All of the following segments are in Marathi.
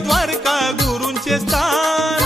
द्वारका गुरूंचे स्थान.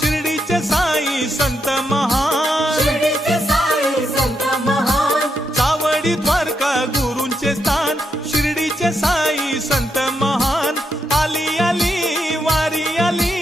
शिर्डीचे साई संत महान. शिर्डीचे साई संत महान. सावडी द्वारका गुरूंचे स्थान. शिर्डीचे साई संत महान. आली आली वारी आली.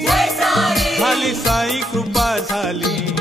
जय साई. झाली साई कृपा झाली.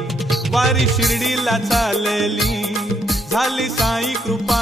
वारी शिर्डीला चालली. झाली साई कृपा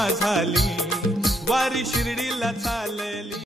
झाली वारी शिर्डीला चालली